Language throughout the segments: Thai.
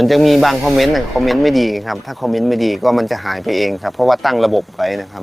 มันจะมีบางคอมเมนต์นะคอมเมนต์ไม่ดีครับ ถ้าคอมเมนต์ไม่ดีก็มันจะหายไปเองครับ เพราะว่าตั้งระบบไว้นะครับ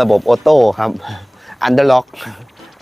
ระบบออโต้ครับอันเดอร์ล็อก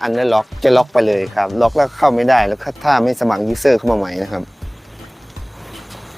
อันเดอร์ล็อกจะล็อกไปเลยครับ ล็อกแล้วเข้าไม่ได้แล้วถ้าไม่สมัครยูเซอร์เข้ามาใหม่นะครับ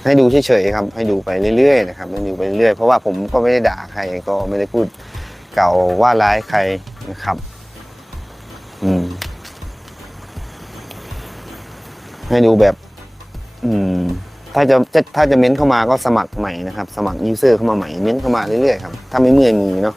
ให้ดูเฉยๆครับ ให้ดูไปเรื่อยๆนะครับให้ดูไปเรื่อยๆเพราะว่าผมก็ไม่ได้ด่าใครก็ไม่ได้พูดเก่าว่าร้ายใครนะครับ อืมให้ดูแบบ อืมถ้าจะจะถ้าจะเม้นเข้ามาก็สมัครใหม่นะครับ สมัครยูเซอร์เข้ามาใหม่เม้นเข้ามาเรื่อยๆครับถ้าไม่เมื่อยมือเนาะ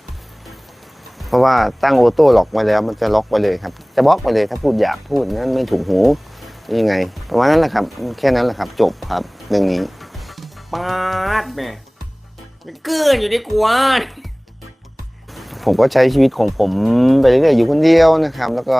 เพราะว่าตั้งออโต้ล็อกไว้แล้ว มันจะล็อกไปเลยครับ จะบล็อกไปเลยถ้าพูดอยากพูดนั้นไม่ถูกหูยังไงประมาณนั้นแหละครับ แค่นั้นแหละครับ จบครับเรื่องนี้ปาดแม่มันเกื้อนอยู่ในกวนผมก็ใช้ชีวิตของผมไปเรื่อยๆอยู่คนเดียวนะครับ แล้วก็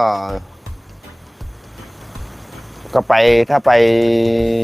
ก็ไปถ้าไป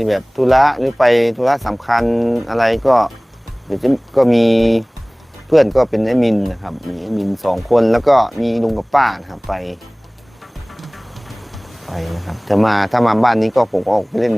แบบธุระหรือไปธุระสำคัญอะไรก็เดี๋ยวจะก็มีเพื่อนก็เป็นแอดมินนะครับ มีแอดมินสองคนแล้วก็มีลุงกับป้านะครับไป ไปนะครับจะมาถ้ามาบ้านนี้ก็ผมก็ออกไปเล่น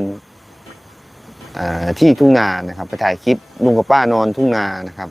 ที่ทุ่งนานะครับ ไปถ่ายคลิปลุงกับป้านอนทุ่งนานะครับ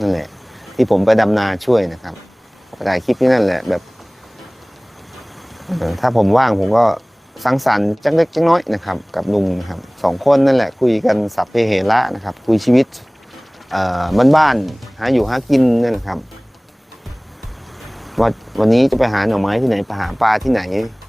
นั่นแหละ ที่ผมไปดำนาช่วยนะครับไปถ่ายคลิปที่นั่นแหละแบบถ้าผมว่างผมก็ สังสรรค์จักเล็กจักน้อยนะครับกับลุงนะครับสองคนนั่นแหละคุยกันสัพเพเหระนะครับ คุยชีวิตเอ่อบ้านหาอยู่หากินนั่นแหละครับว่าวันนี้จะไปหาหน่อไม้ที่ไหนไปหาปลาที่ไหน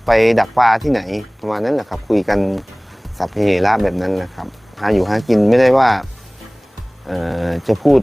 ไปดักปลาที่ไหนประมาณนั้นแหละครับ คุยกันสัพเพเหระแบบนั้นนะครับ หาอยู่หากินไม่ได้ว่าจะพูด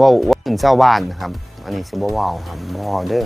ว่าว่าเป็นเจ้าบ้านนะครับ อันนี้ซิบว่าวครับบ่เด้อ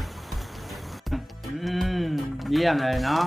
อืมเยี่ยมเลยเนาะ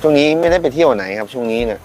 ช่วงนี้ไม่ได้ไปเที่ยวไหนครับ ช่วงนี้เนี่ย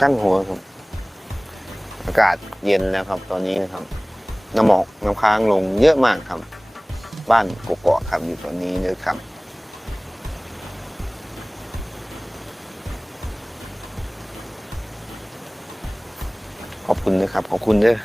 กั้นหัวครับ อากาศเย็นแล้วครับ ตอนนี้นะครับน้ำหมอกน้ำค้างลงเยอะมากครับ บ้านกกอกครับอยู่ตอนนี้เลยครับขอบคุณนะครับ ขอบคุณเด้อ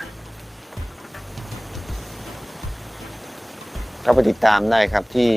เข้าไปติดตามได้ครับที่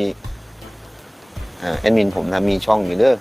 แอดมินผมนะมีช่องอยู่เด้อ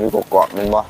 มีกกอกแมันบ่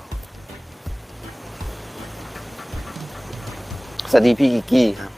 สวัสดีพี่กิกกี้ครับ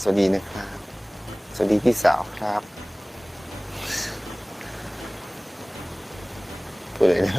สวัสดีนะครับ สวัสดีพี่สาวครับพูดเลยนะ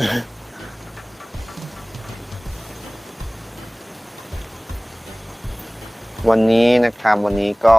วันนี้นะครับวันนี้ก็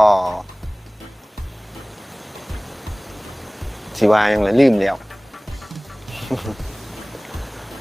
สิวายังลืมแล้ว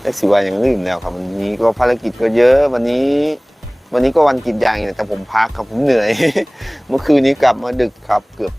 เล็กสิวายังลืมแล้วครับ วันนี้ก็ภารกิจก็เยอะวันนี้ วันนี้ก็วันกินยางอยู่แต่ผมพักครับผมเหนื่อย เมื่อคืนนี้กลับมาดึกครับ เกือบ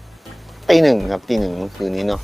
ตีหนึ่งครับตีหนึ่งเมื่อคืนนี้เนาะ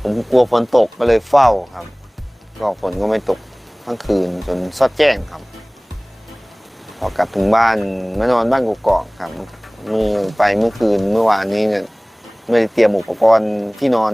ผมกลัวฝนตกก็เลยเฝ้าครับ ก็ฝนก็ไม่ตกทั้งคืนจนซอดแจ้งครับ พอกลับถึงบ้านมานอนบ้านกกอกครับเมื่อไปเมื่อคืนเมื่อวานนี้เนี่ยไม่ได้เตรียมอุปกรณ์ที่นอน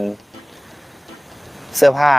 เสื้อผ้า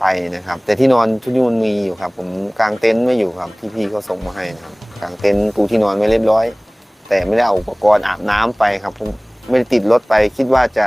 ไปนะครับ แต่ที่นอนชุดนี้มันมีอยู่ครับ ผมกางเต็นท์ไม่อยู่ครับที่พี่เขาส่งมาให้นะครับกางเต็นท์ปูที่นอนไม่เรียบร้อย แต่ไม่ได้เอาอุปกรณ์อาบน้ำไปครับผมไม่ได้ติดรถไปคิดว่าจะ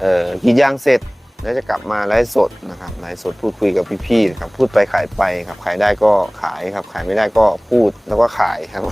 เอ่อกรีดยางเสร็จแล้วจะกลับมาไลฟ์สดนะครับไลฟ์สดพูดคุยกับพี่ๆครับ พูดไปขายไปครับ ขายได้ก็ขายครับ ขายไม่ได้ก็พูดแล้วก็ขายครับ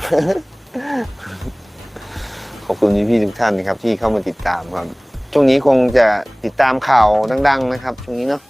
ขอบคุณพี่ๆทุกท่านนะครับที่เข้ามาติดตามครับ ช่วงนี้คงจะติดตามข่าวดัง ๆ นะครับ ช่วงนี้เนาะ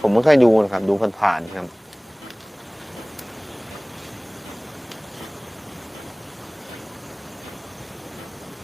ผมไม่ค่อยดูนะครับ ดูผ่านๆครับ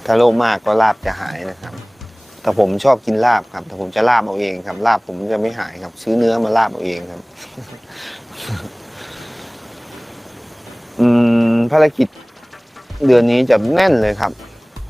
ถ้าโลภมากก็ลาบจะหายนะครับ แต่ผมชอบกินลาบครับ แต่ผมจะลาบเอาเองครับ ลาบผมจะไม่หายครับ ซื้อเนื้อมาลาบเอาเองครับ อืมภารกิจเดือนนี้จะแน่นเลยครับ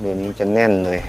เดือนนี้จะแน่นเลย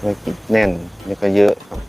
ภารกิจแน่นแล้วก็เยอะครับ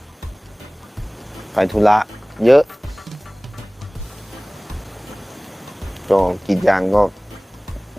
ไปธุระเยอะ ก็กรีดยางก็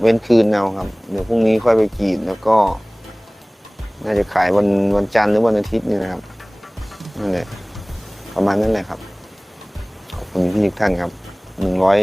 เว้นคืนเอาครับ เดี๋ยวพรุ่งนี้ค่อยไปกรีดแล้วก็ น่าจะขายวันวันจันทร์หรือวันอาทิตย์นี่นะครับนั่นแหละประมาณนั้นแหละครับ ขอบคุณพี่ทุกท่านครับหนึ่งร้อย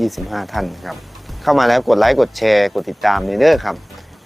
ยี่สิบห้าท่านนะครับ เข้ามาแล้วกดไลค์กดแชร์กดติดตามนี่เด้อครับ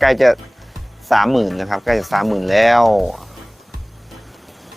ใกล้จะ สามหมื่นนะครับใกล้จะสามหมื่นแล้ว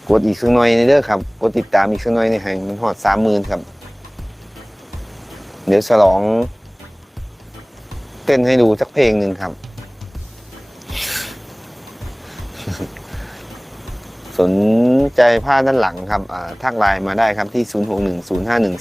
กดอีกสักหน่อยในเด้อครับกดติดตามอีกสักหน่อยในแห่งมันหอดสามหมื่นครับ เดี๋ยวฉลอง เต้นให้ดูสักเพลงหนึ่งครับ สนใจผ้าด้านหลังครับทักไลน์มาได้ครับที่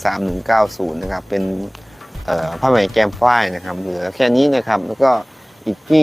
0610513190 นะครับ เป็นผ้าไหมแกมฝ้ายนะครับ เหลือแค่นี้นะครับ แล้วก็อีกพี่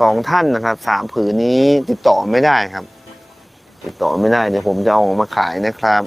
สองท่านนะครับสามผืนนี้ติดต่อไม่ได้ครับ ติดต่อไม่ได้เดี๋ยวผมจะเอาออกมาขายนะครับ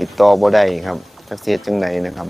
ติดต่อบ่ได้ครับจักเสียจังใดนะครับ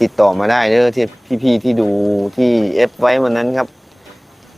ติดต่อมาได้เด้อที่พี่ๆที่ดูที่เอฟไว้วันนั้นครับ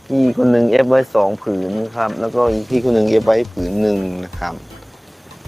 พี่คนหนึ่งเอฟไว้สองผืนครับ แล้วก็อีกพี่คนหนึ่งเอฟไว้ผืนหนึ่งนะครับ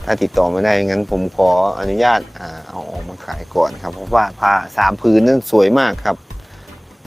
ถ้าติดต่อไม่ได้งั้นผมขออนุญาตเอาออกมาขายก่อนครับ เพราะว่าผ้าสามผืนนั้นสวยมากครับ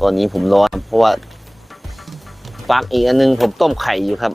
ตอนนี้ผมร้อนเพราะว่าปักอีกอันนึงผมต้มไข่อยู่ครับ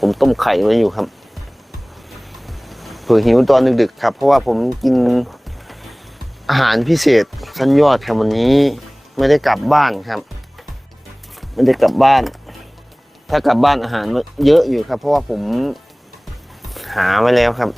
ผมต้มไข่ไว้อยู่ครับเผื่อหิวตอนดึกๆครับ เพราะว่าผมกินอาหารพิเศษชั้นยอดครับวันนี้ไม่ได้กลับบ้านครับ ไม่ได้กลับบ้าน ถ้ากลับบ้านอาหารเยอะอยู่ครับ เพราะว่าผมหาไว้แล้วครับ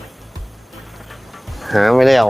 หาไว้แล้ว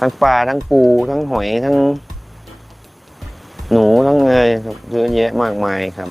ทั้งปลาทั้งปู ทั้งหอยทั้ง หนูทั้งเนยครับเยอะแยะมากมายครับ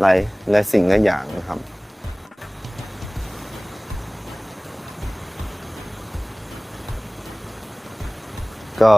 หลายหลายสิ่งหลายอย่างนะครับก็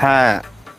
ถ้า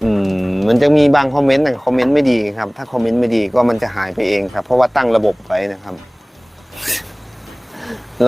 อืม มันจะมีบางคอมเมนต์แต่คอมเมนต์ไม่ดีครับ ถ้าคอมเมนต์ไม่ดีก็มันจะหายไปเองครับ เพราะว่าตั้งระบบไว้นะครับ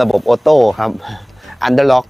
ระบบออโต้ครับอันเดอร์ล็อก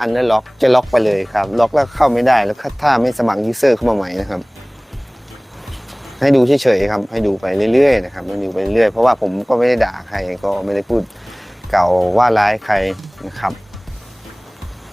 อันเดอร์ล็อกจะล็อกไปเลยครับ ล็อกแล้วเข้าไม่ได้แล้วถ้าไม่สมัครยูเซอร์เข้ามาใหม่นะครับ ให้ดูเฉยๆครับ ให้ดูไปเรื่อยๆนะครับให้ดูไปเรื่อยๆเพราะว่าผมก็ไม่ได้ด่าใครก็ไม่ได้พูดเก่าว่าร้ายใครนะครับ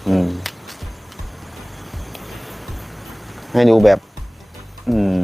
อืม ให้ดูแบบ อืม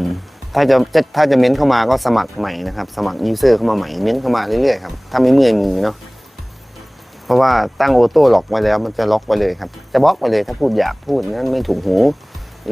ถ้าจะจะถ้าจะเม้นเข้ามาก็สมัครใหม่นะครับ สมัครยูเซอร์เข้ามาใหม่เม้นเข้ามาเรื่อยๆครับถ้าไม่เมื่อยมือเนาะ เพราะว่าตั้งออโต้ล็อกไว้แล้วมันจะล็อกไปเลยครับ จะบล็อกไปเลยถ้าพูดอยากพูดนั่นไม่ถูกหู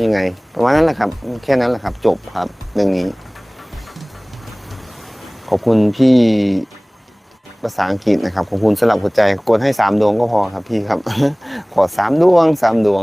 ยังไงประมาณนั้นแหละครับ แค่นั้นแหละครับ จบครับเรื่องนี้ ขอบคุณพี่ภาษาอังกฤษนะครับ ขอบคุณสำหรับหัวใจกดให้สามดวงก็พอครับพี่ครับ ขอสามดวงสามดวง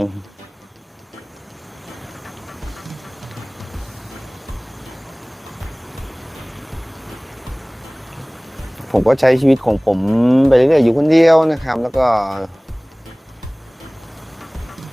ผมก็ใช้ชีวิตของผมไปเรื่อยๆอยู่คนเดียวนะครับ แล้วก็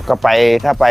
ก็ไปถ้าไป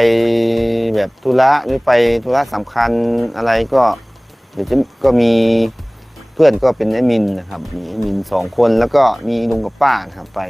แบบธุระหรือไปธุระสำคัญอะไรก็ เดี๋ยวจะก็มีเพื่อนก็เป็นแอดมินนะครับ มีแอดมินสองคนแล้วก็มีลุงกับป้านะครับไป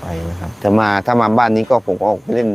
ไปนะครับแต่มาถ้ามาบ้านนี้ก็ผมก็ออกไปเล่น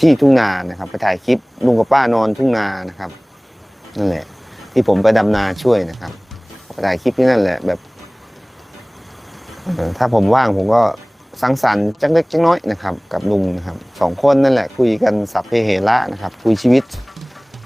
ที่ทุ่งนานะครับ ไปถ่ายคลิปลุงกับป้านอนทุ่งนานะครับนั่นแหละ ที่ผมไปดำนาช่วยนะครับไปถ่ายคลิปที่นั่นแหละแบบถ้าผมว่างผมก็สังสรรค์จักเล็กจักน้อยนะครับ กับลุงนะครับสองคนนั่นแหละ คุยกันสัพเพเหระนะครับ คุยชีวิต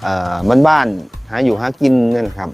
เอ่อบ้านหาอยู่หากินนั่นแหละครับ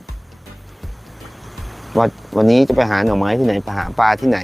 ว่าวันนี้จะไปหาหน่อไม้ที่ไหนไปหาปลาที่ไหน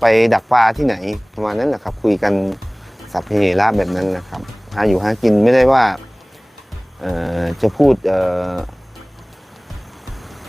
ไปดักปลาที่ไหนประมาณนั้นแหละครับ คุยกันสัพเพเหระแบบนั้นนะครับ หาอยู่หากินไม่ได้ว่าจะพูดอ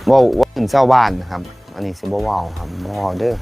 ว่าว่าถึงเจ้าบ้านนะครับ อันนี้ซิบว่าวครับบ่เด้อ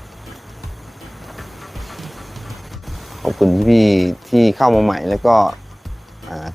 ขอบคุณพี่ที่เข้ามาใหม่แล้วก็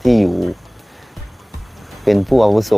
ที่อยู่ เป็นผู้อาวุโส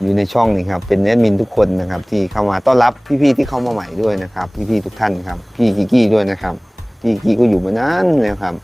อยู่ในช่องนี้ครับ เป็นแอดมินทุกคนนะครับ ที่เข้ามาต้อนรับพี่ๆที่เข้ามาใหม่ด้วยนะครับ พี่ๆทุกท่านครับ พี่กิกี้ด้วยนะครับพี่กิกี้ก็อยู่มานานแล้วครับ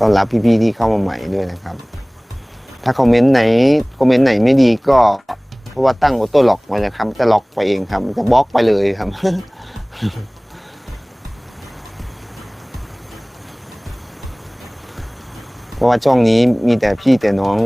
ต้อนรับพี่ๆที่เข้ามาใหม่ด้วยนะครับ ถ้าคอมเมนต์ไหนคอมเมนต์ไหนไม่ดีก็ เพราะว่าตั้งออโต้ล็อกไว้นะครับจะล็อกไปเองครับจะบล็อกไปเลยครับเพราะว่าช่องนี้มีแต่พี่แต่น้อง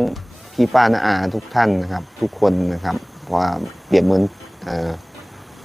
พี่ป้าน้าอาทุกท่านนะครับ ทุกคนนะครับเพราะว่าเปรียบเหมือนอ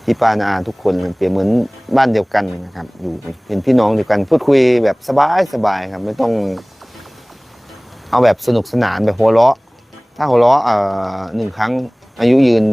พี่ป้าน้าอาทุกคนเปรียบเหมือนบ้านเดียวกันนะครับ อยู่เป็นพี่น้องเดียวกัน พูดคุยแบบสบายสบายครับ ไม่ต้อง เอาแบบสนุกสนานแบบหัวเราะถ้าหัวเราะเอ่อหนึ่งครั้ง อายุยืน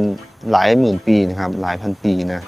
หลายหมื่นปีนะครับ หลายพันปีนะ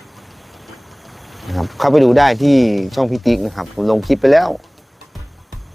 นะครับเข้าไปดูได้ที่ช่องพิติกนะครับ ผมลงคลิปไปแล้ว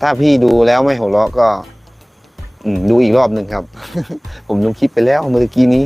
ถ้าพี่ดูแล้วไม่หัวเราะก็ดูอีกรอบหนึ่งครับ ผมลงคลิปไปแล้วเมื่อกี้นี้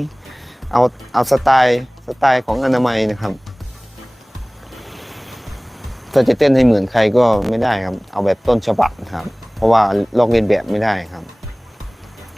เอาเอาสไตล์สไตล์ของอนามัยนะครับถ้าจะเต้นให้เหมือนใครก็ไม่ได้ครับ เอาแบบต้นฉบับนะครับ เพราะว่าลอกเลียนแบบไม่ได้ครับ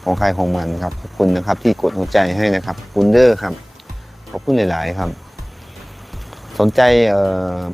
ของใครของมันครับ ขอบคุณนะครับที่กดหัวใจให้นะครับขอบคุณเดอร์ครับ ขอบคุณหลาย ๆ ครับ สนใจ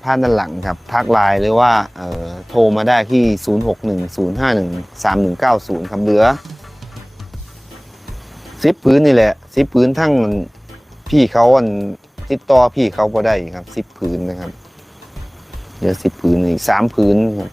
ผ้าด้านหลังครับ ทักไลน์หรือว่าโทรมาได้ที่ 0610513190 ครับเหลือซิปพื้นนี่แหละซิปพื้นทั้งพี่เขาอันติดต่อพี่เขาพอได้ครับซิปพื้นนะครับเหลือสิบผืนอีกสามผืนครับ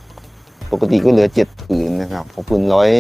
ปกติก็เหลือเจ็ดผืนนะครับ ขอบคุณร้อย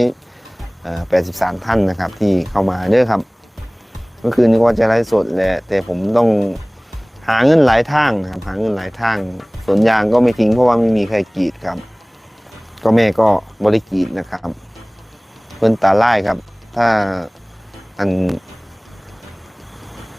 แปดสิบสามท่านนะครับที่เข้ามาเด้อครับ เมื่อคืนนี้ว่าจะไลฟ์สดแหละแต่ผมต้องหาเงินหลายทางนะครับหาเงินหลายทางสวนยางก็ไม่ทิ้งเพราะว่าไม่มีใครกรีดครับ ก็แม่ก็บริกีดนะครับ เพิ่นตาไล่ครับ ถ้าอัน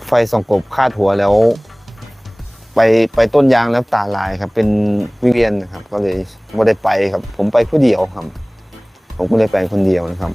ไฟส่องกบคาดหัวแล้ว ไปไปต้นยางแล้วตาลายครับ เป็นวิเวียนนะครับ ก็เลยไม่ได้ไปครับ ผมไปคนเดียวครับ ผมก็เลยไปคนเดียวนะครับ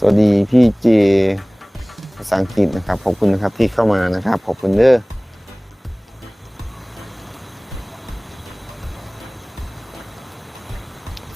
สวัสดีพี่เจภาษาอังกฤษนะครับ ขอบคุณนะครับที่เข้ามานะครับ ขอบคุณเด้อ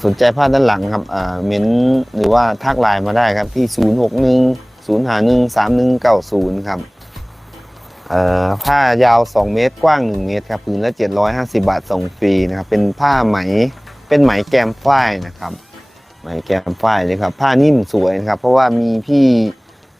สนใจผ้าด้านหลังครับอ่าเม้นหรือว่าทักไลน์มาได้ครับที่ 0 6 1 0 5 1 3 1 9 0 ครับเอ่อผ้ายาว 2 เมตรกว้าง 1 เมตรครับพื้นละ 750 บาทส่งฟรีนะครับ เป็นผ้าไหม เป็นไหมแกมฝ้ายนะครับ ไหมแกมฝ้ายเลยครับ ผ้านิ่มสวยนะครับ เพราะว่ามีพี่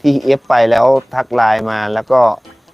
ที่เอฟไปแล้วทักไลน์มาแล้วก็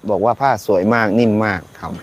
บอกว่าผ้าสวยมากนิ่มมากครับ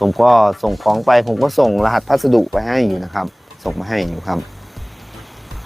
ผมก็ส่งของไป ผมก็ส่งรหัสพัสดุไปให้อยู่นะครับ ส่งมาให้อยู่ครับ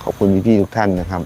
ขอบคุณพี่ๆทุกท่านนะครับ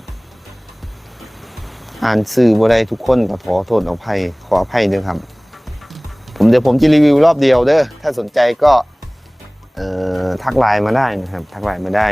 อ่านสื่อบ่ได้ทุกคนก็ขอโทษอภัยขออภัยด้วยครับ ผมเดี๋ยวผมจะรีวิวรอบเดียวเด้อถ้าสนใจก็เอ่อทักไลน์มาได้นะครับ ทักไลน์มาได้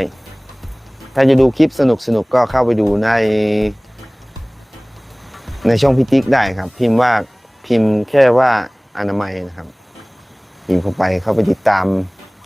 ถ้าจะดูคลิปสนุกสนุกๆก็เข้าไปดูใน ในช่องพิจิกได้ครับ พิมพ์ว่าพิมพ์แค่ว่าอนามัยนะครับ พิมพ์เข้าไปเข้าไปติดตาม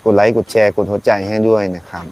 กดไลค์กดแชร์กดหัวใจให้ด้วยนะครับ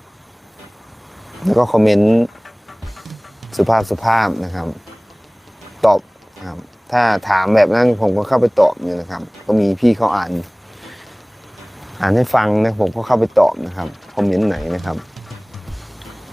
แล้วก็คอมเมนต์สุภาพสุภาพนะครับ ตอบครับ ถ้าถามแบบนั้นผมก็เข้าไปตอบอยู่นะครับ ก็มีพี่เขาอ่าน อ่านให้ฟังนะผมก็เข้าไปตอบนะครับคอมเมนต์ไหนนะครับ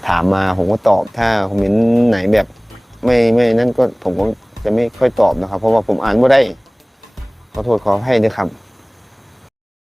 ถามมาผมก็ตอบถ้าคอมเมนต์ไหนแบบไม่ไม่นั่นก็ผมก็จะไม่ค่อยตอบนะครับ เพราะว่าผมอ่านไม่ได้ขอโทษขอให้ด้วยครับ